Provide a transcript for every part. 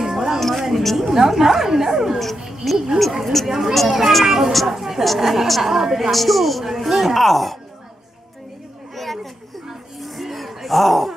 No, no, no. Oh. Oh.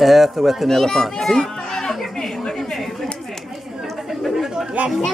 Äta with an elephant. See? La niña.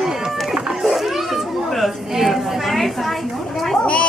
Lea,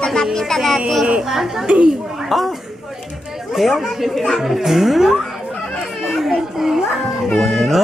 la matita da te. Ah. Teo. Mm. Bueno.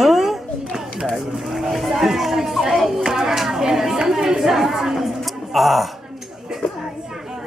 Ah.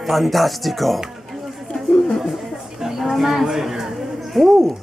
Fantástico. Uh.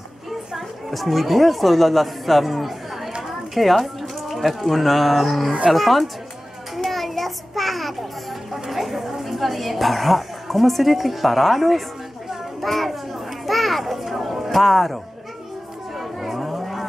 Es muy bien, so la las um, ¿qué hay? Es un um, elefante. dos pájaros. Para... Como se diz? Parados? Paro. Paro.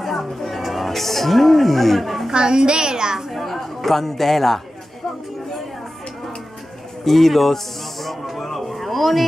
Ah, sim. Candela. Candela. E os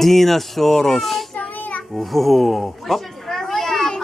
dinossauros. Uh, oh.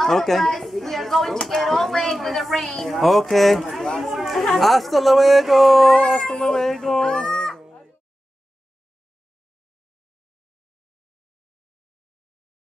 Okay. We are going to get away with the rain. ok. Hasta luego. Hasta luego.